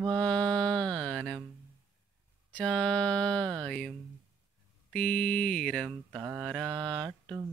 വാനം ചായും തീരം താരാട്ടും.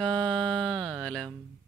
കാലം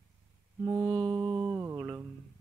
മൂളും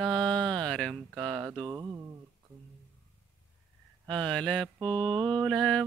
താരം കാതോർക്കും. അല പോലവളെന്നിൽ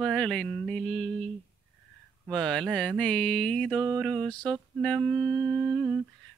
വല നെയ്തൊരു സ്വപ്നം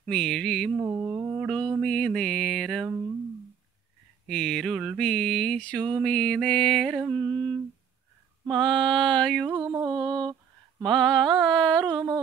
മിഴി മൂടുമി നേരം ഇരുൾ വീശുമി നേരം മായുമോ മാറുമോ?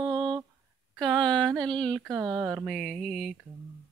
കാനൽ കാർമേകം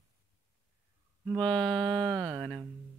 വാനം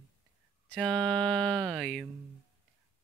ചായും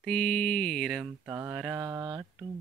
തീരം താരാട്ടും.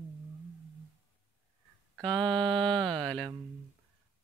കാലം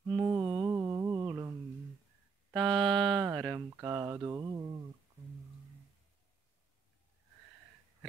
മൂളും താരം കാതോർക്കും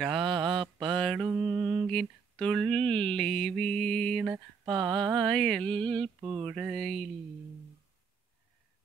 രാപ്പളുങ്കിൻ തുള്ളി വീണ പായൽ പുഴയിൽ.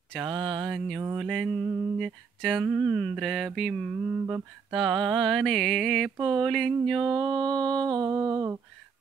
ചാഞ്ഞുലഞ്ഞ് ചന്ദ്രബിംബം താനേ പൊലിഞ്ഞോ?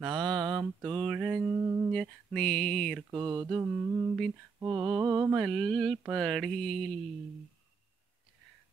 നാം തുഴഞ്ഞ് നീർക്കൊതുമ്പിൻ ഓമൽ പടിയിൽ.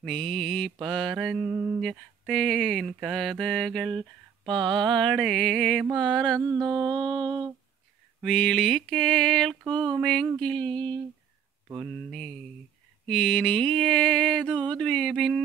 നീ പറഞ്ഞ തേൻ കഥകൾ പാടെ മറന്നോ? വിളി കേൾക്കുമെങ്കിൽ പൊന്നെ ഇനി ഏതു ദ്വീപിൻ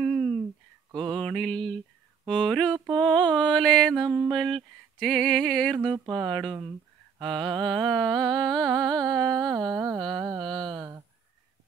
കോണിൽ ഒരു പോലെ നമ്മൾ ചേർന്നു പാടും? ആ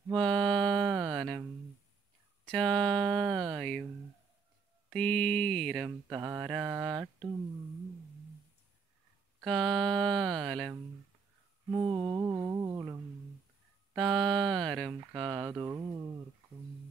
വാനം ചായും തീരം താരാട്ടും കാലം മൂളും താരം കാതോർക്കും.